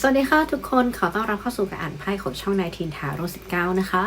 สวัสดีค่ะทุกคนขอต้อนรับเข้าสู่การอ่านไพ่ของช่องนายทินทาโร่19 นะคะ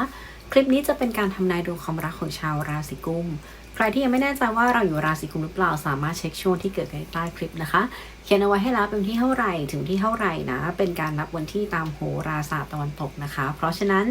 คลิปนี้จะเป็นการทำนายดวงความรักของชาวราศีกุม ใครที่ยังไม่แน่ใจว่าเราอยู่ราศีกุมหรือเปล่าสามารถเช็คช่วงที่เกิดกันใต้คลิปนะคะ เขียนเอาไว้ให้แล้วเป็นวันที่เท่าไหร่ถึงที่เท่าไหร่นะ เป็นการนับวันที่ตามโหราศาสตร์ตะวันตกนะคะ เพราะฉะนั้น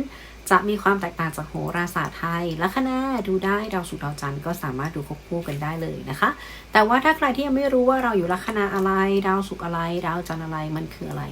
จะมีความแตกต่างจากโหราศาสตร์ไทย ลัคนาดูได้ดาวศุกร์ดาวจันทร์ก็สามารถดูควบคู่กันได้เลยนะคะ แต่ว่าถ้าใครที่ยังไม่รู้ว่าเราอยู่ลัคนาอะไร ดาวศุกร์อะไร ดาวจันทร์อะไรมันคืออะไร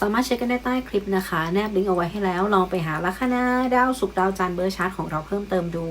สามารถเช็คกันได้ใต้คลิปนะคะ แนบลิงก์เอาไว้ให้แล้ว ลองไปหาลัคนาดาวศุกดาวจันเบอร์ชาร์ตของเราเพิ่มเติมดู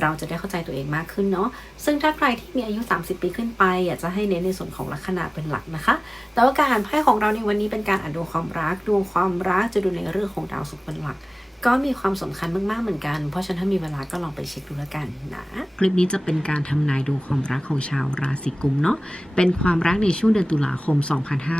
เราจะได้เข้าใจตัวเองมากขึ้นเนาะซึ่งถ้าใครที่มีอายุ 30 ปีขึ้นไป อยากจะให้เน้นในส่วนของลัคนาเป็นหลักนะคะ แต่ว่าการอ่านไพ่ของเราในวันนี้เป็นการอ่านดวงความรักดวงความรักจะดูในเรื่องของดาวศุกร์เป็นหลักก็มีความสำคัญมาก ๆ เหมือนกัน เพราะฉะนั้นถ้ามีเวลาก็ลองไปเช็คดูแล้วกันนะ คลิปนี้จะเป็นการทำนายดวงความรักของชาวราศีกุมเนาะ เป็นความรักในช่วงเดือนตุลาคม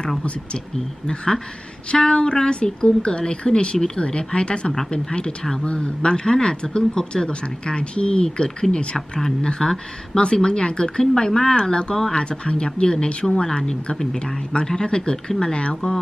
2567 นี้นะคะ ชาวราศีกุมเกิดอะไรขึ้นในชีวิตเอ่ยได้ไพ่ใต้สำรับเป็นไพ่ The Tower บางท่านอาจจะเพิ่งพบเจอกับสถานการณ์ที่เกิดขึ้นอย่างฉับพลันนะคะ บางสิ่งบางอย่างเกิดขึ้นไวมาก แล้วก็อาจจะพังยับเยินในช่วงเวลาหนึ่งก็เป็นไปได้ บางท่านถ้าเคยเกิดขึ้นมาแล้วก็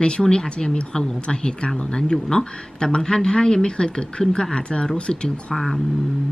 ในช่วงนี้อาจจะยังมีความหลงจากเหตุการณ์เหล่านั้นอยู่เนาะแต่บางท่านถ้ายังไม่เคยเกิดขึ้นก็อาจจะรู้สึกถึงความ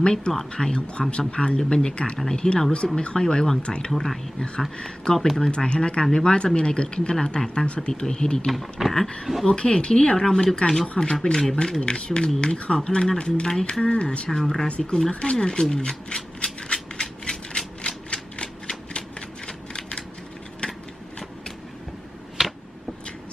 ไม่ปลอดภัยของความสัมพันธ์ หรือบรรยากาศอะไรที่เรารู้สึกไม่ค่อยไว้วางใจเท่าไหร่นะคะ ก็เป็นกำลังใจให้ละกันไม่ว่าจะมีอะไรเกิดขึ้นก็แล้วแต่ตั้งสติตัวเองให้ดีๆนะโอเค ทีนี้เดี๋ยวเรามาดูกันว่าความรักเป็นยังไงบ้างเอ่ยในช่วงนี้ขอพลังงานหลักหนึ่งใบค่ะ ชาวราศีกุมและข้านากลุ่ม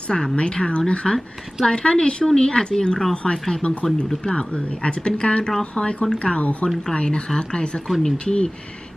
สามไม้เท้านะคะ หลายท่านในช่วงนี้อาจจะยังรอคอยใครบางคนอยู่หรือเปล่าเอ่ยอาจจะเป็นการรอคอยคนเก่าคนไกลนะคะ ใครสักคนหนึ่งที่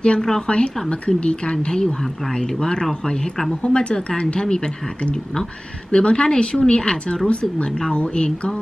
ยังรอคอยให้กลับมาคืนดีกันถ้าอยู่ห่างไกล หรือว่ารอคอยให้กลับมาพบมาเจอกันถ้ามีปัญหากันอยู่เนาะหรือบางท่านในช่วงนี้อาจจะรู้สึกเหมือนเราเองก็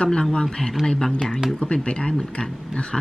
กำลังวางแผนอะไรบางอย่างอยู่ก็เป็นไปได้เหมือนกันนะคะ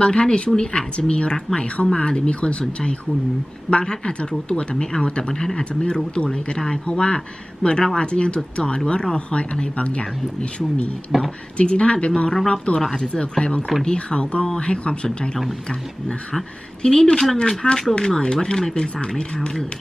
บางท่านในช่วงนี้อาจจะมีรักใหม่เข้ามา หรือมีคนสนใจคุณ บางท่านอาจจะรู้ตัวแต่ไม่เอา แต่บางท่านอาจจะไม่รู้ตัวเลยก็ได้ เพราะว่าเหมือนเราอาจจะยังจดจ่อหรือว่ารอคอยอะไรบางอย่างอยู่ในช่วงนี้เนาะจริงๆถ้าหันไปมองรอบๆตัวเราอาจจะเจอใครบางคนที่เขาก็ให้ความสนใจเราเหมือนกันนะคะ ทีนี้ดูพลังงานภาพรวมหน่อยว่าทำไมเป็นสามไม้เท้าเอ่ย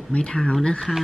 กไม้เท้านะคะ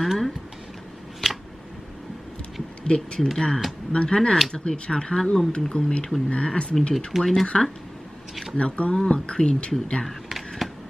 เด็กถือดาบบางท่านอาจจะคุยกับชาวธาตุลมตุลกลุ่มเมถุนนะอัศวินถือถ้วยนะคะ แล้วก็ควีนถือดาบ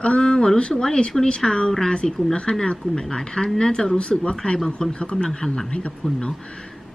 เออหวรู้สึกว่าในช่วงนี้ชาวราศีกุมและคณากลุ่มหลายๆท่านน่าจะรู้สึกว่าใครบางคนเขากำลังหันหลังให้กับคุณเนาะ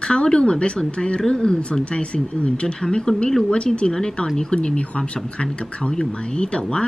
เขาดูเหมือนไปสนใจเรื่องอื่นสนใจสิ่งอื่น จนทำให้คุณไม่รู้ว่าจริง ๆ แล้วในตอนนี้คุณยังมีความสำคัญกับเขาอยู่ไหม แต่ว่า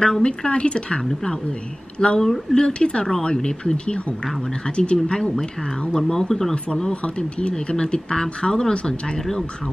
เราไม่กล้าที่จะถามหรือเปล่าเอ่ย เราเลือกที่จะรออยู่ในพื้นที่ของเรานะคะ จริงๆเป็นไพ่หกไม้เท้าเหมือนมอคุณกำลัง follow เขาเต็มที่เลยกำลังติดตามเขากำลังสนใจเรื่องของเขา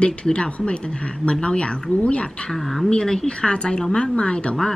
เด็กถือดาวเข้ามาต่างหากเหมือนเราอยากรู้อยากถามมีอะไรที่คาใจเรามากมาย แต่ว่า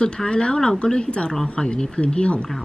สุดท้ายแล้วเราก็เลือกที่จะรอคอยอยู่ในพื้นที่ของเรา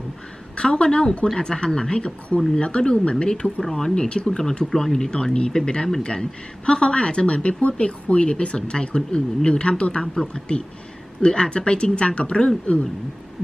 เขาคนหน้าของคุณอาจจะหันหลังให้กับคุณ แล้วก็ดูเหมือนไม่ได้ทุกร้อนอย่างที่คุณกำลังทุกร้อนอยู่ในตอนนี้เป็นไปได้เหมือนกัน เพราะเขาอาจจะเหมือนไปพูดไปคุยหรือไปสนใจคนอื่น หรือทำตัวตามปกติ หรืออาจจะไปจริงจังกับเรื่องอื่น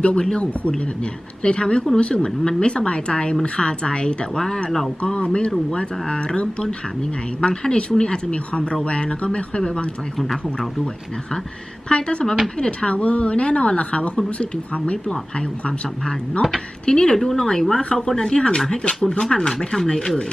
ยกเว้นเรื่องของคุณเลยแบบเนี้ยเลยทำให้คุณรู้สึกเหมือนมันไม่สบายใจมันคาใจ แต่ว่าเราก็ไม่รู้ว่าจะเริ่มต้นถามยังไง บางท่านในช่วงนี้อาจจะมีความระแวงแล้วก็ไม่ค่อยไว้วางใจคนรักของเราด้วยนะคะไพ่ใต้สำหรับเป็นไพ่เดอะทาวเวอร์แน่นอนล่ะค่ะว่าคุณรู้สึกถึงความไม่ปลอดภัยของความสัมพันธ์เนาะทีนี้เดี๋ยวดูหน่อยว่าเขาคนนั้นที่หันหลังให้กับคุณเขาหันหลังไปทำอะไรเอ่ย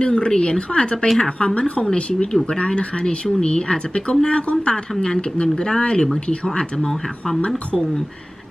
หนึ่งเหรียญเขาอาจจะไปหาความมั่นคงในชีวิตอยู่ก็ได้นะคะ ในช่วงนี้อาจจะไปก้มหน้าก้มตาทำงานเก็บเงินก็ได้ หรือบางทีเขาอาจจะมองหาความมั่นคง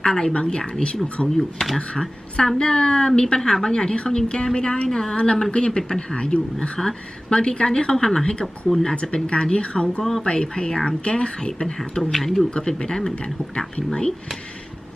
อะไรบางอย่างในชีวิตของเขาอยู่นะคะสามดามีปัญหาบางอย่างที่เขายังแก้ไม่ได้นะ แล้วมันก็ยังเป็นปัญหาอยู่นะคะ บางทีการที่เขาหันหลังให้กับคุณ อาจจะเป็นการที่เขาก็ไปพยายามแก้ไขปัญหาตรงนั้นอยู่ก็เป็นไปได้เหมือนกันหกดาบเห็นไหม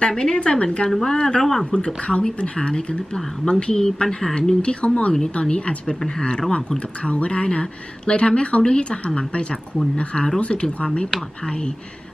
แต่ไม่แน่ใจเหมือนกันว่าระหว่างคุณกับเขามีปัญหาอะไรกันหรือเปล่า บางทีปัญหาหนึ่งที่เขามองอยู่ในตอนนี้อาจจะเป็นปัญหาระหว่างคุณกับเขาก็ได้นะ เลยทำให้เขาเลือกที่จะหันหลังไปจากคุณนะคะ รู้สึกถึงความไม่ปลอดภัย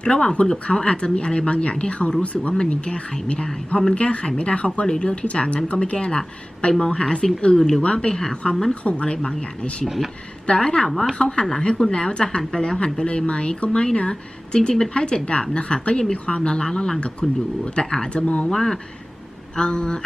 ระหว่างคุณกับเขาอาจจะมีอะไรบางอย่างที่เขารู้สึกว่ามันยังแก้ไขไม่ได้ พอมันแก้ไขไม่ได้เขาก็เลยเลือกที่จะงั้นก็ไม่แก้ละ ไปมองหาสิ่งอื่น หรือว่าไปหาความมั่นคงอะไรบางอย่างในชีวิต แต่ถ้าถามว่าเขาหันหลังให้คุณแล้วจะหันไปแล้วหันไปเลยไหมก็ไม่นะ จริง ๆ เป็นไพ่เจ็ดดาบนะคะ ก็ยังมีความละล้าละลังกับคุณอยู่ แต่อาจจะมองว่า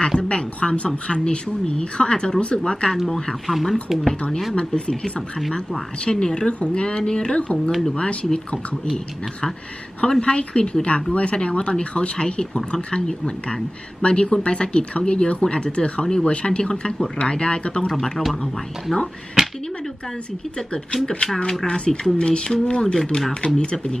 อาจจะแบ่งความสำคัญในช่วงนี้ เขาอาจจะรู้สึกว่าการมองหาความมั่นคงในตอนนี้มันเป็นสิ่งที่สำคัญมากกว่า เช่นในเรื่องของงานในเรื่องของเงินหรือว่าชีวิตของเขาเองนะคะ เพราะเป็นไพ่ควีนถือดาบด้วยแสดงว่าตอนนี้เขาใช้เหตุผลค่อนข้างเยอะเหมือนกัน บางทีคุณไปสะกิดเขาเยอะๆ คุณอาจจะเจอเขาในเวอร์ชันที่ค่อนข้างโหดร้ายได้ก็ต้องระมัดระวังเอาไว้เนาะ ทีนี้มาดูกันสิ่งที่จะเกิดขึ้นกับชาวราศีกุมในช่วงเดือนตุลาคมนี้จะเป็นยั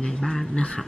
งไงบ้างนะคะ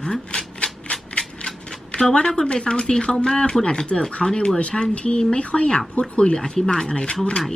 เพราะว่าถ้าคุณไปเซาซีเขามากคุณอาจจะเจอเขาในเวอร์ชั่นที่ไม่ค่อยอยากพูดคุยหรืออธิบายอะไรเท่าไหร่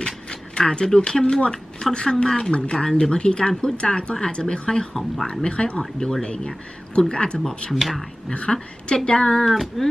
อาจจะดูเข้มงวดค่อนข้างมากเหมือนกัน หรือบางทีการพูดจาก็อาจจะไม่ค่อยหอมหวาน ไม่ค่อยอ่อนโยนอะไรเงี้ยคุณก็อาจจะบอกช้ำได้นะคะเจ็ดดาบอื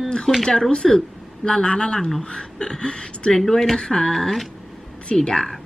มคุณจะรู้สึกละล้าละลังเนาะสเตรนด้วยนะคะสี่ดาบ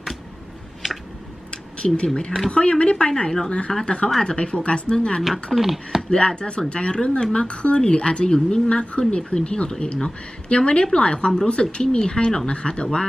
คิงถึงไม่ท้าเขายังไม่ได้ไปไหนหรอกนะคะ แต่เขาอาจจะไปโฟกัสเรื่องงานมากขึ้น หรืออาจจะสนใจเรื่องเงินมากขึ้น หรืออาจจะอยู่นิ่งมากขึ้นในพื้นที่ของตัวเองเนาะยังไม่ได้ปล่อยความรู้สึกที่มีให้หรอกนะคะ แต่ว่า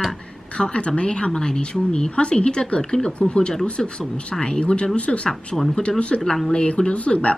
เขาอาจจะไม่ได้ทำอะไรในช่วงนี้ เพราะสิ่งที่จะเกิดขึ้นกับคุณคุณจะรู้สึกสงสัย คุณจะรู้สึกสับสน คุณจะรู้สึกลังเล คุณจะรู้สึกแบบ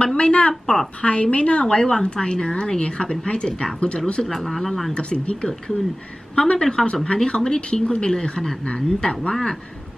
มันไม่น่าปลอดภัย ไม่น่าไว้วางใจนะอะไรเงี้ยค่ะ เป็นไพ่เจ็ดดาบคุณจะรู้สึกละล้าละลังกับสิ่งที่เกิดขึ้น เพราะมันเป็นความสัมพันธ์ที่เขาไม่ได้ทิ้งคุณไปเลยขนาดนั้น แต่ว่า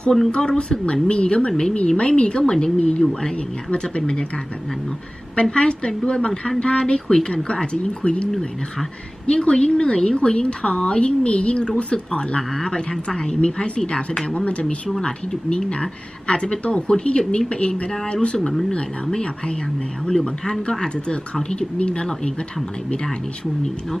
คุณก็รู้สึกเหมือนมีก็เหมือนไม่มี ไม่มีก็เหมือนยังมีอยู่อะไรอย่างเงี้ย มันจะเป็นบรรยากาศแบบนั้นเนาะเป็นไพ่สเตนด้วยบางท่านถ้าได้คุยกันก็อาจจะยิ่งคุยยิ่งเหนื่อยนะคะ ยิ่งคุยยิ่งเหนื่อย ยิ่งคุยยิ่งท้อยิ่งมียิ่งรู้สึกอ่อนล้าไปทางใจ มีไพ่สีดาบแสดงว่ามันจะมีช่วงเวลาที่หยุดนิ่งนะ อาจจะเป็นตัวของคุณที่หยุดนิ่งไปเองก็ได้รู้สึกเหมือนมันเหนื่อยแล้วไม่อยากพยายามแล้ว หรือบางท่านก็อาจจะเจอเขาที่หยุดนิ่งแล้วเราเองก็ทำอะไรไม่ได้ในช่วงนี้เนาะ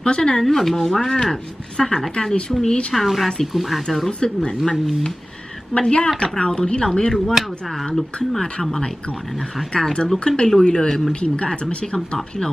เพราะฉะนั้นหมดมองว่าสถานการณ์ในช่วงนี้ชาวราศีกุมอาจจะรู้สึกเหมือนมัน มันยากกับเราตรงที่เราไม่รู้ว่าเราจะลุกขึ้นมาทำอะไรก่อนนะคะ การจะลุกขึ้นไปลุยเลยบางทีมันก็อาจจะไม่ใช่คำตอบที่เรา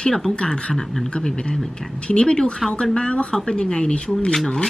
ที่เราต้องการขนาดนั้นก็เป็นไปได้เหมือนกัน ทีนี้ไปดูเขากันบ้างว่าเขาเป็นยังไงในช่วงนี้เนาะ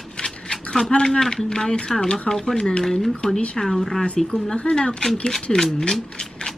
ขอพลังงานหลักหนึ่งใบค่ะ ว่าเขาคนนั้นคนที่ชาวราศีกุมแล้วคือดาวคงคิดถึง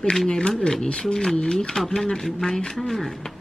เป็นยังไงบ้างเอ่ยในช่วงนี้ ขอพลังงานอีกใบค่ะ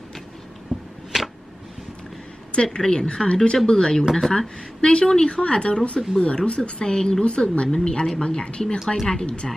เจ็ดเหรียญค่ะ ดูจะเบื่ออยู่นะคะ ในช่วงนี้เขาอาจจะรู้สึกเบื่อรู้สึกเซงรู้สึกเหมือนมันมีอะไรบางอย่างที่ไม่ค่อยได้ดึงใจ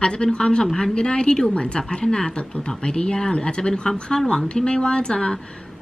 อาจจะเป็นความสัมพันธ์ก็ได้ที่ดูเหมือนจะพัฒนาเติบโตต่อไปได้ยาก หรืออาจจะเป็นความคาดหวังที่ไม่ว่าจะ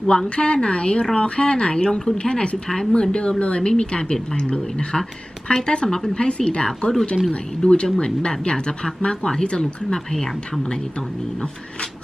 หวังแค่ไหนรอแค่ไหนลงทุนแค่ไหนสุดท้ายเหมือนเดิมเลย ไม่มีการเปลี่ยนแปลงเลยนะคะไพ่ใต้สำหรับเป็นไพ่สีดาบก็ดูจะเหนื่อย ดูจะเหมือนแบบอยากจะพักมากกว่าที่จะลุกขึ้นมาพยายามทำอะไรในตอนนี้เนาะ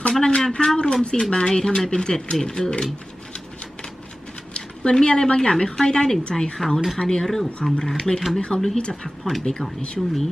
ขอพลังงานภาพรวมสี่ใบทำไมเป็นเจ็ดเหรียญเอ่ย เหมือนมีอะไรบางอย่างไม่ค่อยได้ดั่งใจเขานะคะ ในเรื่องของความรักเลยทำให้เขาเลือกที่จะพักผ่อนไปก่อนในช่วงนี้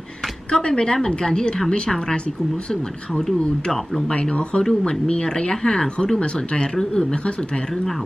ก็เป็นไปได้เหมือนกันที่จะทำให้ชาวราศีกุมรู้สึกเหมือนเขาดูดรอปลงไปเนาะเขาดูเหมือนมีระยะห่างเขาดูเหมือนสนใจเรื่องอื่น ไม่ค่อยสนใจเรื่องเรา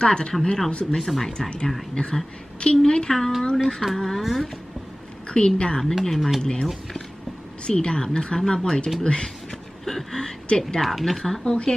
ก็อาจจะทำให้เรารู้สึกไม่สบายใจได้นะคะคิงด้วยเท้านะคะควีนดาบนั่นไงมาอีกแล้วสี่ดาบนะคะ มาบ่อยจังเลยเจ็ดดาบนะคะ โอเค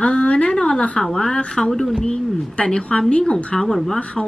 เออแน่นอนละค่ะว่าเขาดูนิ่ง แต่ในความนิ่งของเขาเหมือนว่าเขา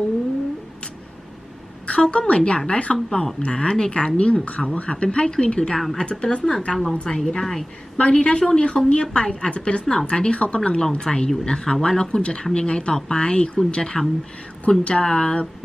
เขาก็เหมือนอยากได้คำตอบนะในการนิ่งของเขาอะค่ะเป็นไพ่ควีนถือดาวอาจจะเป็นลักษณะการลองใจก็ได้ บางทีถ้าช่วงนี้เขาเงียบไป อาจจะเป็นลักษณะของการที่เขากำลังลองใจอยู่นะคะ ว่าแล้วคุณจะทำยังไงต่อไป คุณจะทำคุณจะ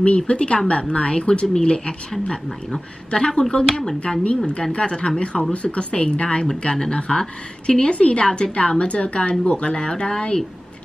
มีพฤติกรรมแบบไหน คุณจะมีเ e แอคชั่นแบบไหนเนาะแต่ถ้าคุณก็เงียบเหมือนกันนิ่งเหมือนกันก็อาจจะทำให้เขารู้สึกก็เซ็งได้เหมือนกันนะคะ ทีนี้สี่ดาวเจ็ดดาวมาเจอกันบวกกันแล้วได้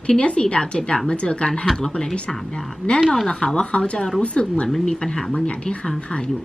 ทีนี้สี่ดาบเจ็ดดาบมาเจอการหักลบไปแล้วที่สามดาบแน่นอนล่ะค่ะว่าเขาจะรู้สึกเหมือนมันมีปัญหาบางอย่างที่ค้างคาอยู่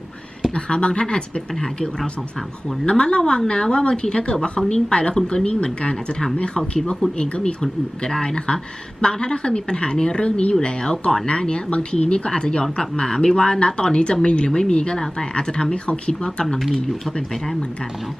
นะคะ บางท่านอาจจะเป็นปัญหาเกี่ยวกับเราสองสามคนแล้วมันระวังนะว่าบางทีถ้าเกิดว่าเขานิ่งไปแล้วคุณก็นิ่งเหมือนกัน อาจจะทำให้เขาคิดว่าคุณเองก็มีคนอื่นก็ได้นะคะ บางท่านถ้าเคยมีปัญหาในเรื่องนี้อยู่แล้ว ก่อนหน้านี้บางทีนี่ก็อาจจะย้อนกลับมา ไม่ว่าณตอนนี้จะมีหรือไม่มีก็แล้ว แต่อาจจะทำให้เขาคิดว่ากำลังมีอยู่ก็เป็นไปได้เหมือนกันเนาะ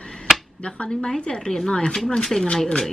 เดี๋ยวขอนึ่งใบให้เจ็ดเหรียญหน่อยเขากำลังเซ็งอะไรเอ่ย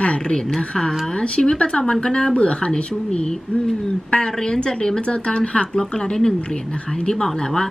แปดเหรียญนะคะ ชีวิตประจำวันก็น่าเบื่อค่ะในช่วงนี้ อืมแปดเหรียญเจ็ดเหรียญมาเจอการหักลบกันแล้วได้หนึ่งเหรียญนะคะอย่างที่บอกแหละว่า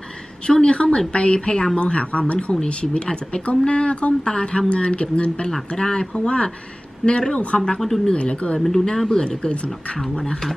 ช่วงนี้เขาเหมือนไปพยายามมองหาความมั่นคงในชีวิต อาจจะไปก้มหน้าก้มตาทำงานเก็บเงินเป็นหลักก็ได้ เพราะว่า ในเรื่องของความรักมันดูเหนื่อยเหลือเกิน มันดูน่าเบื่อเหลือเกินสำหรับเขาอะนะคะ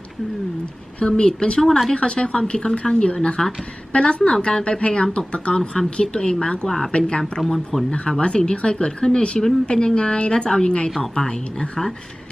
เฮอร์มิตเป็นช่วงเวลาที่เขาใช้ความคิดค่อนข้างเยอะนะคะ เป็นลักษณะการไปพยายามตกตะกอนความคิดตัวเองมากกว่า เป็นการประมวลผลนะคะ ว่าสิ่งที่เคยเกิดขึ้นในชีวิตมันเป็นยังไง และจะเอายังไงต่อไปนะคะ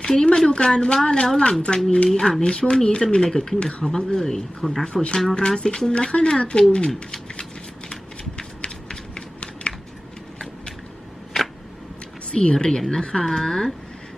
ทีนี้มาดูกันว่าแล้วหลังจากนี้อะในช่วงนี้จะมีอะไรเกิดขึ้นกับเขาบ้างเอ่ย คนรักของชาวราศีกุมและคนากุมสี่เหรียญนะคะ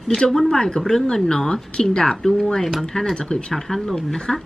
ดูจะวุ่นวายกับเรื่องเงินเนาะคิงดาบด้วย บางท่านอาจจะคุยกับชาวท่านลมนะคะ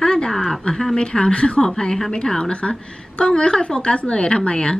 ห้าดาบห้าไม้เท้านะขออภัยห้าไม้เท้านะคะกล้องไม่ค่อยโฟกัสเลยอะทำไมอะ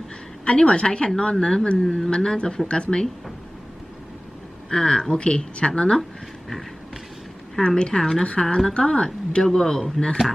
อันนี้หว่าใช้แคนนอนนะมันมันน่าจะโฟกัสไหมอ่าโอเค ชัดแล้วเนาะห้าไม้เท้านะคะ แล้วก็ double นะคะ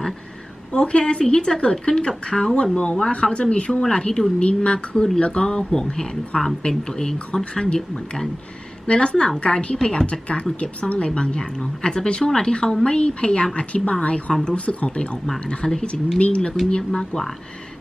โอเค สิ่งที่จะเกิดขึ้นกับเขาหวนมองว่าเขาจะมีช่วงเวลาที่ดูนิ่งมากขึ้น แล้วก็ห่วงแหนความเป็นตัวเองค่อนข้างเยอะเหมือนกัน ในลักษณะของการที่พยายามจะกักหรือเก็บซ่อนอะไรบางอย่างเนาะอาจจะเป็นช่วงเวลาที่เขาไม่พยายามอธิบายความรู้สึกของตัวเองออกมานะคะเลยที่จะนิ่งแล้วก็เงียบมากกว่า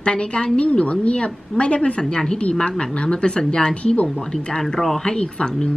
แต่ในการนิ่งหรือว่าเงียบไม่ได้เป็นสัญญาณที่ดีมากหนักนะมันเป็นสัญญาณที่บ่งบอกถึงการรอให้อีกฝั่งหนึ่ง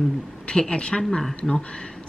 take action มาเนาะ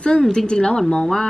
ซึ่งจริง ๆ แล้วหวันมองว่า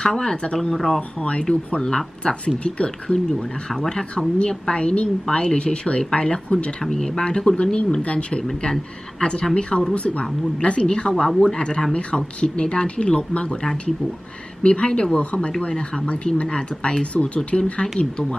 เขาอาจจะกำลังรอคอยดูผลลัพธ์จากสิ่งที่เกิดขึ้นอยู่นะคะ ว่าถ้าเขาเงียบไปนิ่งไปหรือเฉยๆไป แล้วคุณจะทำยังไงบ้าง ถ้าคุณก็นิ่งเหมือนกันเฉยเหมือนกัน อาจจะทำให้เขารู้สึกว้าวุ่น และสิ่งที่เขาว้าวุ่นอาจจะทำให้เขาคิดในด้านที่ลบมากกว่าด้านที่บวก มีไพ่เดวิลเข้ามาด้วยนะคะ บางทีมันอาจจะไปสู่จุดที่ค่อนข้างอิ่มตัว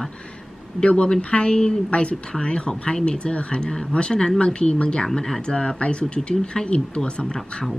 เดวิลเป็นไพ่ใบสุดท้ายของไพ่เมเจอร์ค่ะนะเพราะฉะนั้นบางทีบางอย่างมันอาจจะไปสู่จุดที่ค่อนข้างอิ่มตัวสำหรับเขา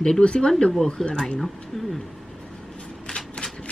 เดี๋ยวดูซิว่าเดวิลคืออะไรเนาะ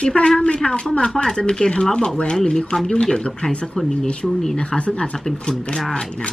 มีไพ่ห้ามไม้เท้าเข้ามาเขาอาจจะมีเกณฑ์ทะเลาะเบาะแว้งหรือมีความยุ่งเหยิงกับใครสักคนหนึ่งในช่วงนี้นะคะ ซึ่งอาจจะเป็นคุณก็ได้นะ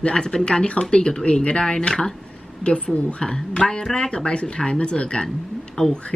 หรืออาจจะเป็นการที่เขาตีกับตัวเองก็ได้นะคะเดฟูค่ะ ใบแรกกับใบสุดท้ายมาเจอกัน โอเค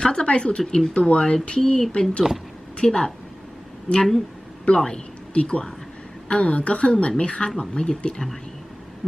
เขาจะไปสู่จุดอิ่มตัวที่เป็นจุดที่แบบ งั้นปล่อยดีกว่า เออ ก็คือเหมือนไม่คาดหวังไม่ยึดติดอะไร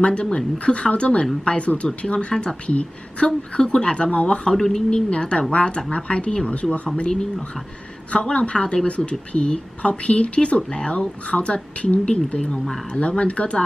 มันจะเหมือนคือเขาจะเหมือนไปสู่จุดที่ค่อนข้างจะพีคคือคือคุณอาจจะมองว่าเขาดูนิ่งๆนะ แต่ว่าจากหน้าไพ่ที่เห็นผมรู้สึกว่าเขาไม่ได้นิ่งหรอกค่ะเขากำลังพาตัวเองไปสู่จุดพีคพอพีคที่สุดแล้วเขาจะทิ้งดิ่งตัวเองลงมา แล้วมันก็จะ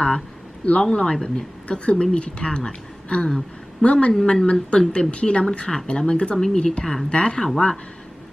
ล่องลอยแบบเนี้ยก็คือไม่มีทิศทางละเออเมื่อมันมันมันตึงเต็มที่แล้วมันขาดไปแล้ว มันก็จะไม่มีทิศทาง แต่ถ้าถามว่า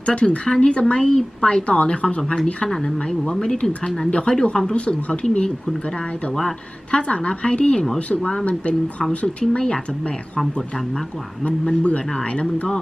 จะถึงขั้นที่จะไม่ไปต่อในความสัมพันธ์นี้ขนาดนั้นไหมผมว่าไม่ได้ถึงขั้นนั้น เดี๋ยวค่อยดูความรู้สึกของเขาที่มีให้กับคุณก็ได้ แต่ว่าถ้าจากหน้าไพ่ที่เห็นหมอรู้สึกว่ามันเป็นความรู้สึกที่ไม่อยากจะแบกความกดดันมากกว่า มันมันเบื่อหน่ายแล้วมันก็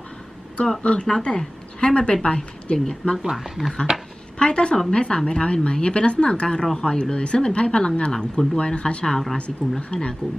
ก็เออแล้วแต่ให้มันเป็นไปอย่างเงี้ยมากกว่านะคะ ไพ่ใต้สำหรับไพ่สามไม้เท้าเห็นไหมยังเป็นลักษณะของการรอคอยอยู่เลย ซึ่งเป็นไพ่พลังงานหลังคุณด้วยนะคะ ชาวราศีกุมและขนากุม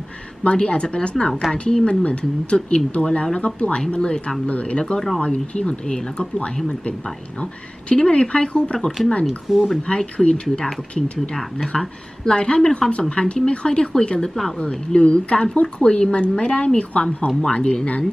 บางทีอาจจะเป็นลักษณะของการที่มันเหมือนถึงจุดอิ่มตัวแล้ว แล้วก็ปล่อยให้มันเลยตามเลย แล้วก็รออยู่ในที่ของตัวเอง แล้วก็ปล่อยให้มันเป็นไปเนาะทีนี้มันมีไพ่คู่ปรากฏขึ้นมาหนึ่งคู่เป็นไพ่ควีนถือดาบกับคิงถือดาบนะคะ หลายท่านเป็นความสัมพันธ์ที่ไม่ค่อยได้คุยกันหรือเปล่าเอ่ยหรือการพูดคุยมันไม่ได้มีความหอมหวานอยู่ในนั้น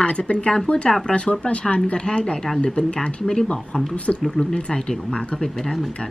อาจจะเป็นการพูดจาประชดประชันกระแทกแดกดัน หรือเป็นการที่ไม่ได้บอกความรู้สึกลึกๆในใจตัวเองออกมาก็เป็นไปได้เหมือนกัน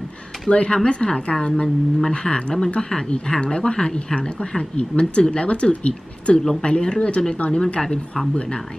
เลยทำให้สถานการณ์มันมันห่างแล้วมันก็ห่างอีกห่างแล้วก็ห่างอีกห่างแล้วก็ห่างอีก มันจืดแล้วก็จืดอีก จืดลงไปเรื่อยๆจนในตอนนี้มันกลายเป็นความเบื่อหน่าย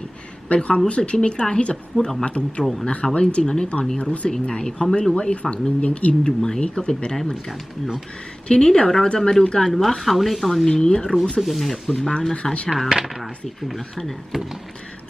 เป็นความรู้สึกที่ไม่กล้าที่จะพูดออกมาตรงๆนะคะ ว่าจริงๆแล้วในตอนนี้รู้สึกยังไง เพราะไม่รู้ว่าอีกฝั่งหนึ่งยังอินอยู่ไหมก็เป็นไปได้เหมือนกันเนาะทีนี้เดี๋ยวเราจะมาดูกันว่าเขาในตอนนี้รู้สึกยังไงกับคุณบ้างนะคะ ชาวราศีกุมและขณะกุม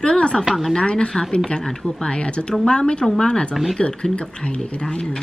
เรื่องราวสับฝังกันได้นะคะ เป็นการอ่านทั่วไป อาจจะตรงบ้างไม่ตรงบ้างอาจจะไม่เกิดขึ้นกับใครเลยก็ได้นะ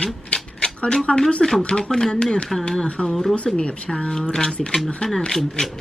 ขอดูความรู้สึกของเขาคนนั้นเนี่ยค่ะ เขารู้สึกไงกับชาวราศีกุมและขณะกุมเอ่ย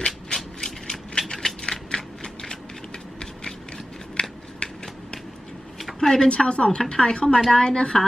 ใครเป็นชาวสองทักทายเข้ามาได้นะคะ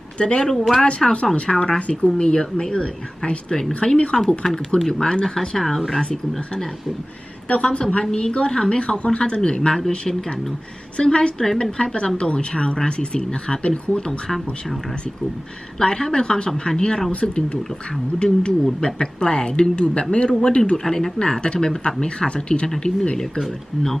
จะได้รู้ว่าชาวสองชาวราศีกุมมีเยอะไหมเอ่ยไพ่สเตรนเขายังมีความผูกพันกับคุณอยู่มากนะคะ ชาวราศีกุมและขณะกุม แต่ความสัมพันธ์นี้ก็ทำให้เขาค่อนข้างจะเหนื่อยมากด้วยเช่นกันเนาะซึ่งไพ่สเตรนเป็นไพ่ประจำตัวของชาวราศีสิงห์นะคะ เป็นคู่ตรงข้ามของชาวราศีกุม หลายท่านเป็นความสัมพันธ์ที่เราสึกดึงดูดกับเขา ดึงดูดแบบแปลกๆดึงดูดแบบไม่รู้ว่าดึงดูดอะไรนักหนา แต่ทำไมมันตัดไม่ขาดสักทีทั้งๆที่เหนื่อยเหลือเกินเนาะ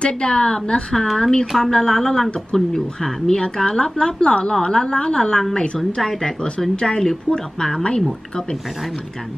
เจ็ดดาบนะคะ มีความละล้าละลังกับคุณอยู่ค่ะ มีอาการลับลับๆหล่อหล่อละล้าละลังไม่สนใจ แต่ก็สนใจหรือพูดออกมาไม่หมดก็เป็นไปได้เหมือนกัน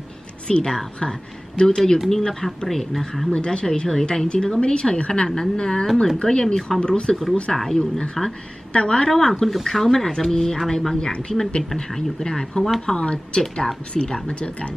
สี่ดาบค่ะ ดูจะหยุดนิ่งและพักเบรกนะคะ เหมือนจะเฉยๆแต่จริงๆแล้วก็ไม่ได้เฉยขนาดนั้นนะ เหมือนก็ยังมีความรู้สึกรู้สาอยู่นะคะ แต่ว่าระหว่างคุณกับเขามันอาจจะมีอะไรบางอย่างที่มันเป็นปัญหาอยู่ก็ได้ เพราะว่าพอเจ็ดดาบกับสี่ดาบมาเจอกัน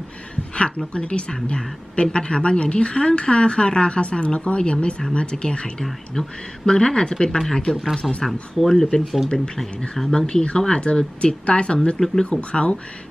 หักลบกันแล้วได้สามดาบ เป็นปัญหาบางอย่างที่ข้างคาคาราคาซังแล้วก็ยังไม่สามารถจะแก้ไขได้เนาะ บางท่านอาจจะเป็นปัญหาเกี่ยวกับเราสองสามคนหรือเป็นปมเป็นแผลนะคะ บางทีเขาอาจจะจิตใต้สำนึกลึกๆของเขา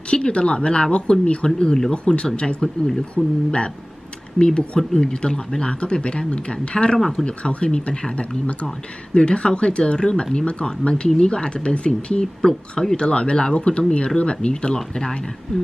คิดอยู่ตลอดเวลาว่าคุณมีคนอื่น หรือว่าคุณสนใจคนอื่น หรือคุณแบบ มีบุคคลอื่นอยู่ตลอดเวลาก็เป็นไปได้เหมือนกัน ถ้าระหว่างคุณกับเขาเคยมีปัญหาแบบนี้มาก่อน หรือถ้าเขาเคยเจอเรื่องแบบนี้มาก่อน บางทีนี่ก็อาจจะเป็นสิ่งที่ปลุกเขาอยู่ตลอดเวลาว่าคุณต้องมีเรื่องแบบนี้อยู่ตลอดก็ได้นะอื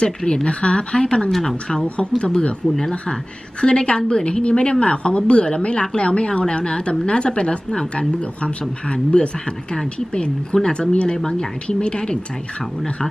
เจ็ดเหรียญนะคะไพ่พลังงานของเขาเขาคงจะเบื่อคุณนั่นแหละค่ะ คือในการเบื่อในที่นี้ไม่ได้หมายความว่าเบื่อแล้วไม่รักแล้วไม่เอาแล้วนะ แต่มันน่าจะเป็นลักษณะของการเบื่อความสัมพันธ์ เบื่อสถานการณ์ที่เป็น คุณอาจจะมีอะไรบางอย่างที่ไม่ได้ดั่งใจเขานะคะ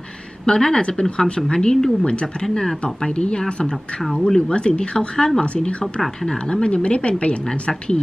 บางท่านอาจจะเป็นความสัมพันธ์ที่ดูเหมือนจะพัฒนาต่อไปได้ยากสำหรับเขา หรือว่าสิ่งที่เขาคาดหวังสิ่งที่เขาปรารถนา แล้วมันยังไม่ได้เป็นไปอย่างนั้นสักที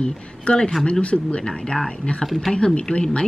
ก็เลยทำให้รู้สึกเบื่อหน่ายได้นะคะเป็นไพ่เฮอร์มิตด้วยเห็นไหม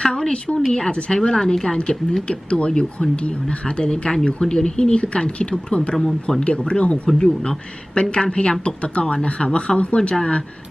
เขาในช่วงนี้อาจจะใช้เวลาในการเก็บเนื้อเก็บตัวอยู่คนเดียวนะคะ แต่ในการอยู่คนเดียวในที่นี้คือการคิดทบทวนประมวลผลเกี่ยวกับเรื่องของคนอยู่เนาะเป็นการพยายามตกตะกอนนะคะ ว่าเขาควรจะ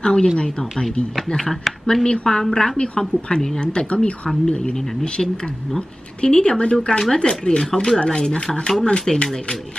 เอายังไงต่อไปดีนะคะ มันมีความรักมีความผูกพันอยู่ในนั้น แต่ก็มีความเหนื่อยอยู่ในนั้นด้วยเช่นกันเนาะทีนี้เดี๋ยวมาดูกันว่าเจ็ดเหรียญเขาเบื่ออะไรนะคะ เขากำลังเซ็งอะไรเอ่ย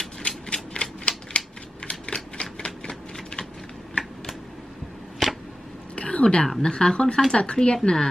เก้าดาบนะคะ ค่อนข้างจะเครียดนะ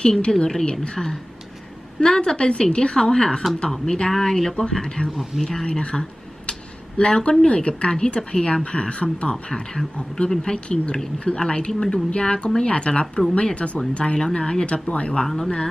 คิงถือเหรียญค่ะ น่าจะเป็นสิ่งที่เขาหาคำตอบไม่ได้ แล้วก็หาทางออกไม่ได้นะคะ แล้วก็เหนื่อยกับการที่จะพยายามหาคำตอบหาทางออกด้วยเป็นไพ่คิงเหรียญคืออะไรที่มันดูยากก็ไม่อยากจะรับรู้ไม่อยากจะสนใจแล้วนะ อยากจะปล่อยวางแล้วนะ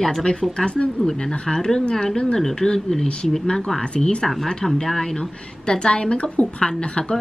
อยากจะไปโฟกัสเรื่องอื่นนะนะคะ เรื่องงานเรื่องเงินหรือเรื่องอื่นในชีวิตมากกว่า สิ่งที่สามารถทำได้เนาะแต่ใจมันก็ผูกพันนะคะ ก็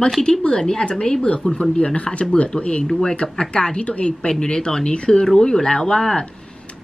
บางทีที่เบื่อนี้อาจจะไม่ได้เบื่อคุณคนเดียวนะคะอาจจะเบื่อตัวเองด้วยกับอาการที่ตัวเองเป็นอยู่ในตอนนี้ คือรู้อยู่แล้วว่า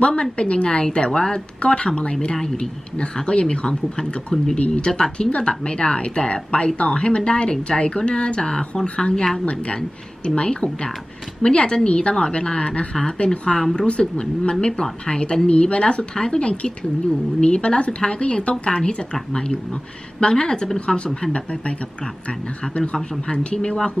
ว่ามันเป็นยังไงแต่ว่าก็ทำอะไรไม่ได้อยู่ดีนะคะ ก็ยังมีความผูกพันกับคุณอยู่ดี จะตัดทิ้งก็ตัดไม่ได้ แต่ไปต่อให้มันได้ดั่งใจก็น่าจะค่อนข้างยากเหมือนกัน เห็นไหมหกดาบเหมือนอยากจะหนีตลอดเวลานะคะ เป็นความรู้สึกเหมือนมันไม่ปลอดภัย แต่หนีไปแล้วสุดท้ายก็ยังคิดถึงอยู่หนีไปแล้วสุดท้ายก็ยังต้องการที่จะกลับมาอยู่เนาะบางท่านอาจจะเป็นความสัมพันธ์แบบไปไปกับกลับกันนะคะ เป็นความสัมพันธ์ที่ไม่ว่าคุ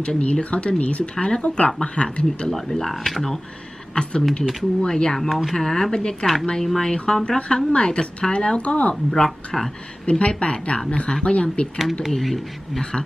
ณจะหนีหรือเขาจะหนีสุดท้ายแล้วก็กลับมาหากันอยู่ตลอดเวลาเนาะ อัศวินถือถ้วยอยากมองหาบรรยากาศใหม่ๆ ความรักครั้งใหม่แต่สุดท้ายแล้วก็บล็อกค่ะ เป็นไพ่แปดดาบนะคะ ก็ยังปิดกั้นตัวเองอยู่นะคะ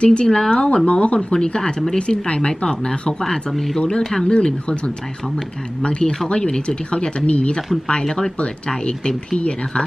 จริง ๆ แล้วหวนมองว่าคนคนนี้ก็อาจจะไม่ได้สิ้นไรไม้ตอกนะเขาก็อาจจะมีตัวเลือกทางเลือกหรือมีคนสนใจเขาเหมือนกัน บางทีเขาก็อยู่ในจุดที่เขาอยากจะหนีจากคุณไปแล้วก็ไปเปิดใจเองเต็มที่นะคะ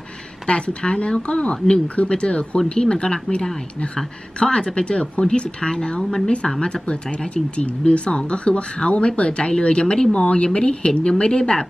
แต่สุดท้ายแล้วก็หนึ่งคือไปเจอคนที่มันก็รักไม่ได้นะคะ เขาอาจจะไปเจอคนที่สุดท้ายแล้ว มันไม่สามารถจะเปิดใจได้จริง ๆ หรือสองก็คือว่าเขาไม่เปิดใจเลย ยังไม่ได้มองยังไม่ได้เห็นยังไม่ได้แบบ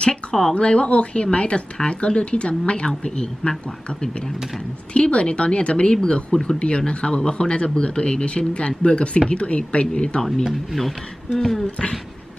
เช็คของเลยว่าโอเคไหมแต่สุดท้ายก็เลือกที่จะไม่เอาไปเองมากกว่าก็เป็นไปได้เหมือนกัน ที่เบื่อในตอนนี้อาจจะไม่ได้เบื่อคุณคนเดียวนะคะบอกว่าเขาน่าจะเบื่อตัวเองด้วยเช่นกัน เบื่อกับสิ่งที่ตัวเองเป็นอยู่ในตอนนี้เนาะอืมอะ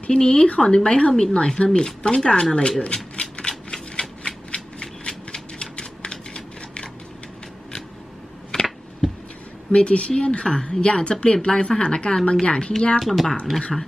ทีนี้ขอหนึ่งใบเฮอร์มิตหน่อยเฮอร์มิตต้องการอะไรเอ่ย เมจิเชียนค่ะ อยากจะเปลี่ยนแปลงสถานการณ์บางอย่างที่ยากลำบากนะคะ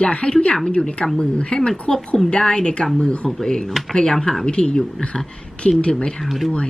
อยากให้ทุกอย่างมันอยู่ในกำมือ ให้มันควบคุมได้ในกำมือของตัวเองเนาะพยายามหาวิธีอยู่นะคะ คิงถือไม้เท้าด้วย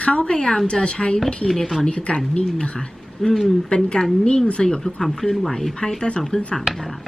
เขาพยายามจะใช้วิธีในตอนนี้คือการนิ่งนะคะ อืม เป็นการนิ่งสยบทุกความเคลื่อนไหวไพ่ใต้สองขึ้นสามดาบ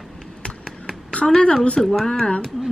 เขาน่าจะรู้สึกว่า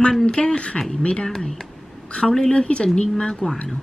มันแก้ไขไม่ได้ เขาเลยเลือกที่จะนิ่งมากกว่าเนาะ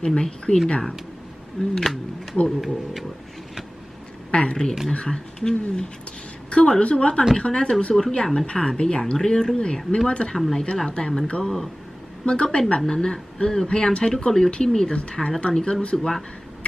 เห็นไหมควีนดาบ อืมโอ้โอ้โอ้แปดเหรียญนะคะ อืมคือหวานรู้สึกว่าตอนนี้เขาน่าจะรู้สึกว่าทุกอย่างมันผ่านไปอย่างเรื่อยๆอะไม่ว่าจะทำอะไรก็แล้วแต่มันก็ มันก็เป็นแบบนั้นอะเออพยายามใช้ทุกกลยุทธ์ที่มีแต่สุดท้าย แล้วตอนนี้ก็รู้สึกว่า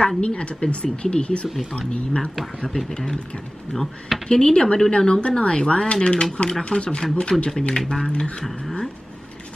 การนิ่งอาจจะเป็นสิ่งที่ดีที่สุดในตอนนี้มากกว่าก็เป็นไปได้เหมือนกันเนาะทีนี้เดี๋ยวมาดูแนวโน้มกันหน่อยว่าแนวโน้มความรักความสัมพันธ์พวกคุณจะเป็นยังไงบ้างนะคะ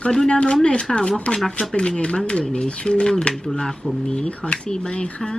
ก็ดูแนวโน้มหน่อยค่ะว่าความรักจะเป็นยังไงบ้างเอ่ยในช่วงเดือนตุลาคมนี้ขอสี่ใบค่ะ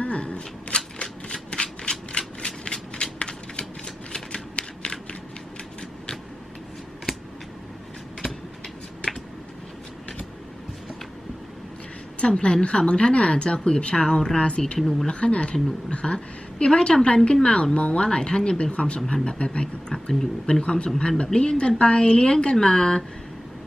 จำแพลนค่ะ บางท่านอาจจะคุยกับชาวราศีธนูและขนาธนูนะคะมีไพ่จำแพลนขึ้นมาอ่อนมองว่าหลายท่านยังเป็นความสัมพันธ์แบบไปๆกับกลับๆกันอยู่ เป็นความสัมพันธ์แบบเลี่ยงกันไปเลี่ยงกันมา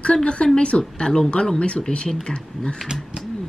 ขึ้นก็ขึ้นไม่สุด แต่ลงก็ลงไม่สุดด้วยเช่นกันนะคะอืม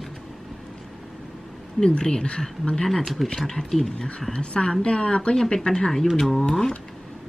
หนึ่งเหรียญค่ะ บางท่านอาจจะคุยกับชาวทัดดินนะคะสามดาบก็ยังเป็นปัญหาอยู่เนาะ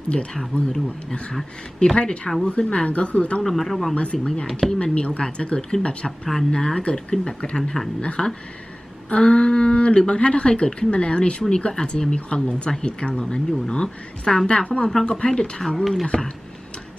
เดอะทาวเวอร์ด้วยนะคะ มีไพ่เดอะทาวเวอร์ขึ้นมาก็คือต้องระมัดระวังบางสิ่งบางอย่างที่มันมีโอกาสจะเกิดขึ้นแบบฉับพลันนะ เกิดขึ้นแบบกระทันหันนะคะเอ่อหรือบางท่านถ้าเคยเกิดขึ้นมาแล้ว ในช่วงนี้ก็อาจจะยังมีความหลงจากเหตุการณ์เหล่านั้นอยู่เนาะสามดาบเข้ามาพร้อมกับไพ่เดอะทาวเวอร์นะคะ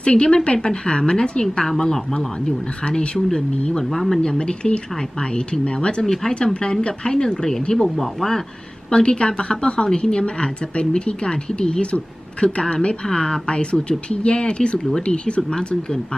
สิ่งที่มันเป็นปัญหามันน่าจะยังตามมาหลอกมาหลอนอยู่นะคะ ในช่วงเดือนนี้หวังว่ามันยังไม่ได้คลี่คลายไป ถึงแม้ว่าจะมีไพ่จำแพลนกับไพ่หนึ่งเหรียญที่บ่งบอกว่า บางทีการประคับประคองในที่นี้มันอาจจะเป็นวิธีการที่ดีที่สุด คือการไม่พาไปสู่จุดที่แย่ที่สุดหรือว่าดีที่สุดมากจนเกินไป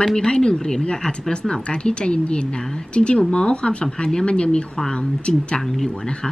มันมีไพ่หนึ่งเหรียญก็อาจจะเป็นลักษณะการที่ใจเย็นๆนะ จริงๆผมมองว่าความสัมพันธ์เนี้ยมันยังมีความจริงจังอยู่นะคะ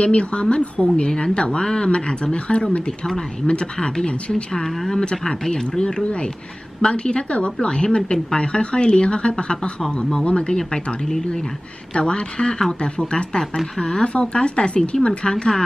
ยังมีความมั่นคงอยู่ในนั้น แต่ว่ามันอาจจะไม่ค่อยโรแมนติกเท่าไหร่ มันจะผ่านไปอย่างเชื่องช้า มันจะผ่านไปอย่างเรื่อยๆ บางทีถ้าเกิดว่าปล่อยให้มันเป็นไป ค่อยๆเลี้ยงค่อยๆประคับประคองมองว่ามันก็ยังไปต่อได้เรื่อยๆนะแต่ว่าถ้าเอาแต่โฟกัสแต่ปัญหาโฟกัสแต่สิ่งที่มันค้างคา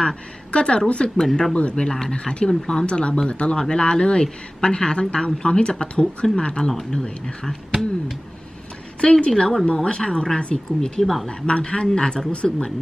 ก็จะรู้สึกเหมือนระเบิดเวลานะคะ ที่มันพร้อมจะระเบิดตลอดเวลาเลย ปัญหาต่างๆมันพร้อมที่จะปะทุขึ้นมาตลอดเลยนะคะ อืมซึ่งจริงๆแล้วหวนมองว่าชาวราศีกุมอย่างที่บอกแหละ บางท่านอาจจะรู้สึกเหมือน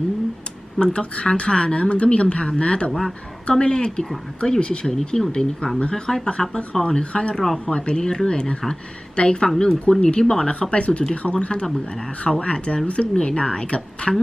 มันก็ค้างคานะ มันก็มีคำถามนะ แต่ว่าก็ไม่แลกดีกว่า ก็อยู่เฉยๆในที่ของตัวเองดีกว่าเหมือนค่อยๆประคับประคองหรือค่อยรอคอยไปเรื่อยๆนะคะ แต่อีกฝั่งหนึ่งคุณอยู่ที่บอกแล้วเขาไปสู่จุดที่เขาค่อนข้างจะเบื่อแล้วเขาอาจจะรู้สึกเหนื่อยหน่ายกับทั้ง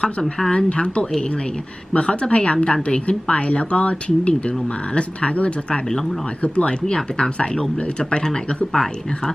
ความสัมพันธ์ทั้งตัวเองอะไรเงี้ย เหมือนเขาจะพยายามดันตัวเองขึ้นไป แล้วก็ทิ้งดิ่งตัวเองลงมา แล้วสุดท้ายก็จะกลายเป็นร่องรอย คือปล่อยทุกอย่างไปตามสายลมเลย จะไปทางไหนก็คือไปนะคะ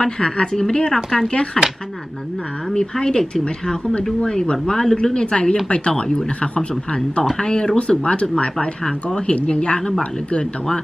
ปัญหาอาจจะยังไม่ได้รับการแก้ไขขนาดนั้นนะ มีไพ่เด็กถือไม้เท้าเข้ามาด้วยหวังว่าลึกๆในใจก็ยังไปต่ออยู่นะคะ ความสัมพันธ์ต่อให้รู้สึกว่าจุดหมายปลายทางก็เห็นยังยากลำบากเหลือเกิน แต่ว่า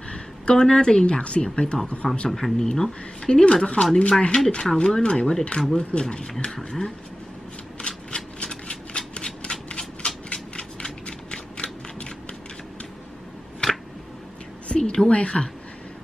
ก็น่าจะยังอยากเสี่ยงไปต่อกับความสัมพันธ์นี้เนาะทีนี้หมอจะขอหนึ่งใบให้ The Tower หน่อยว่า The Tower คืออะไรนะคะสี่ถ้วยค่ะ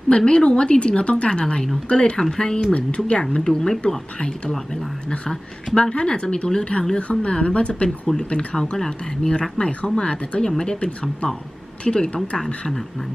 เหมือนไม่รู้ว่าจริงๆแล้วต้องการอะไรเนาะก็เลยทำให้เหมือนทุกอย่างมันดูไม่ปลอดภัยตลอดเวลานะคะ บางท่านอาจจะมีตัวเลือกทางเลือกเข้ามา ไม่ว่าจะเป็นคุณหรือเป็นเขาก็แล้วแต่มีรักใหม่เข้ามา แต่ก็ยังไม่ได้เป็นคำตอบที่ตัวเองต้องการขนาดนั้น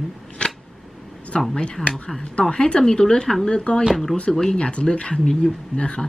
สองไม้เท้าค่ะ ต่อให้จะมีตัวเลือกทางเลือกก็ยังรู้สึกว่ายังอยากจะเลือกทางนี้อยู่นะคะ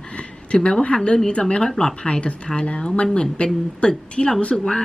ถึงแม้ว่าทางเลือกนี้จะไม่ค่อยปลอดภัยแต่สุดท้ายแล้ว มันเหมือนเป็นตึกที่เรารู้สึกว่า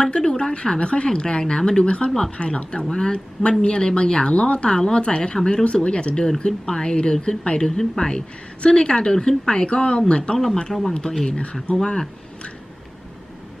มันก็ดูรากฐานไม่ค่อยแข็งแรงนะ มันดูไม่ค่อยปลอดภัยหรอก แต่ว่ามันมีอะไรบางอย่างล่อตาล่อใจและทำให้รู้สึกว่าอยากจะเดินขึ้นไป เดินขึ้นไปเดินขึ้นไป ซึ่งในการเดินขึ้นไปก็เหมือนต้องระมัดระวังตัวเองนะคะ เพราะว่า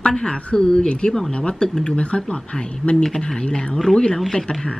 ปัญหาคืออย่างที่บอกแล้วว่าตึกมันดูไม่ค่อยปลอดภัย มันมีปัญหาอยู่แล้ว รู้อยู่แล้วว่ามันเป็นปัญหา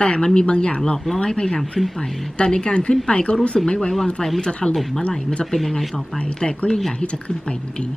แต่มันมีบางอย่างหลอกล่อให้พยายามขึ้นไป แต่ในการขึ้นไปก็รู้สึกไม่ไว้วางใจมันจะถล่มเมื่อไหร่ มันจะเป็นยังไงต่อไป แต่ก็ยังอยากที่จะขึ้นไปอยู่ดี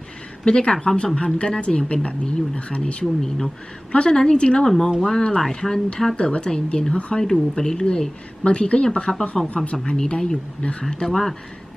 บรรยากาศความสัมพันธ์ก็น่าจะยังเป็นแบบนี้อยู่นะคะในช่วงนี้เนาะ เพราะฉะนั้นจริงๆ แล้วหวันมองว่าหลายท่านถ้าเกิดว่าใจเย็นๆค่อย ๆ ดูไปเรื่อยๆ บางทีก็ยังประคับประคองความสัมพันธ์นี้ได้อยู่นะคะ แต่ว่า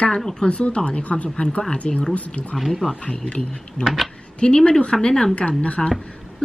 การอดทนสู้ต่อในความสัมพันธ์ก็อาจจะยังรู้สึกถึงความไม่ปลอดภัยอยู่ดีเนาะ ทีนี้มาดูคำแนะนำกันนะคะ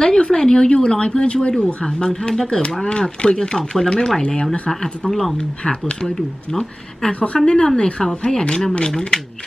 Let your friend help you รอให้เพื่อนช่วยดูค่ะ บางท่านถ้าเกิดว่าคุยกันสองคนแล้วไม่ไหวแล้วนะคะ อาจจะต้องลองหาตัวช่วยดูเนาะอะขอคำแนะนำหน่อยค่ะว่าไพ่อยากแนะนำอะไรบ้างเอ่ย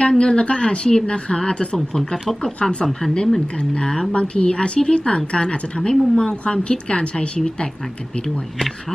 การเงินแล้วก็อาชีพนะคะ อาจจะส่งผลกระทบกับความสัมพันธ์ได้เหมือนกันนะ บางทีอาชีพที่ต่างกันอาจจะทำให้มุมมองความคิดการใช้ชีวิตแตกต่างกันไปด้วยนะคะ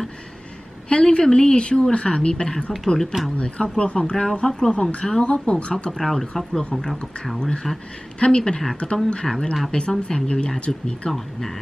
Healing Family Issue นะคะมีปัญหาครอบครัวหรือเปล่าเอ่ยครอบครัวของเรา ครอบครัวของเขาครอบครัวของเขากับเรา หรือครอบครัวของเรากับเขานะคะ ถ้ามีปัญหาก็ต้องหาเวลาไปซ่อมแซมเยียวยาจุดนี้ก่อนนะ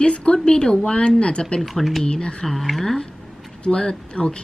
This could be the one อาจจะเป็นคนนี้นะคะ Flirt โอเค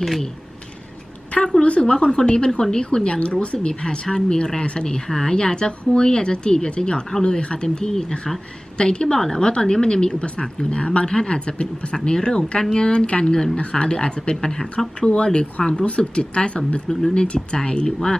ถ้าคุณรู้สึกว่าคนคนนี้เป็นคนที่คุณยังรู้สึกมีแพชชั่น มีแรงเสน่หา อยากจะคุย อยากจะจีบ อยากจะหยอดเอาเลยค่ะเต็มที่นะคะ แต่อย่างที่บอกแหละว่าตอนนี้มันยังมีอุปสรรคอยู่นะ บางท่านอาจจะเป็นอุปสรรคในเรื่องของการงาน การเงินนะคะ หรืออาจจะเป็นปัญหาครอบครัว หรือความรู้สึกจิตใต้สำนึกลึกๆในจิตใจ หรือว่า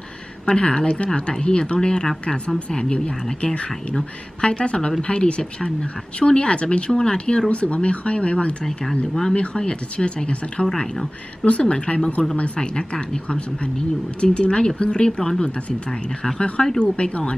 ปัญหาอะไรก็แล้วแต่ที่ยังต้องได้รับการซ่อมแซมเยียวยาและแก้ไขเนาะไพ่ใต้สำหรับเป็นไพ่ deception นะคะ ช่วงนี้อาจจะเป็นช่วงเวลาที่รู้สึกว่าไม่ค่อยไว้วางใจกัน หรือว่าไม่ค่อยอยากจะเชื่อใจกันสักเท่าไหร่เนาะรู้สึกเหมือนใครบางคนกำลังใส่หน้ากากในความสัมพันธ์นี้อยู่ จริง ๆ แล้วอย่าเพิ่งรีบร้อนด่วนตัดสินใจนะคะ ค่อย ๆ ดูไปก่อน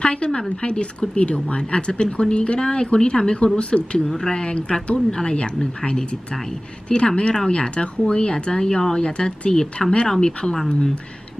ไพ่ขึ้นมาเป็นไพ่ this could be the one อาจจะเป็นคนนี้ก็ได้ คนที่ทำให้คุณรู้สึกถึงแรงกระตุ้นอะไรอย่างหนึ่งภายในจิตใจ ที่ทำให้เราอยากจะคุย อยากจะยอ อยากจะจีบทำให้เรามีพลัง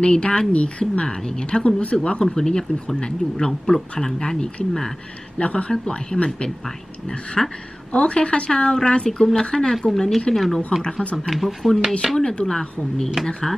ในด้านนี้ขึ้นมาอะไรเงี้ย ถ้าคุณรู้สึกว่าคนคนนี้ยังเป็นคนนั้นอยู่ ลองปลุกพลังด้านนี้ขึ้นมา แล้วค่อยๆปล่อยให้มันเป็นไปนะคะ โอเคค่ะชาวราศีกุมและคณากุมและนี่คือแนวโน้มความรักความสัมพันธ์พวกคุณในช่วงเดือนตุลาคมนี้นะคะ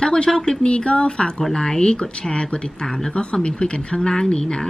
ถ้าคุณชอบคลิปนี้ก็ฝากกดไลค์ กดแชร์ กดติดตาม แล้วก็คอมเมนต์คุยกันข้างล่างนี้นะ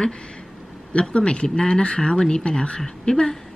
แล้วพบกันใหม่คลิปหน้านะคะ วันนี้ไปแล้วค่ะ บ๊ายบาย